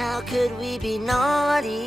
How could we be naughty?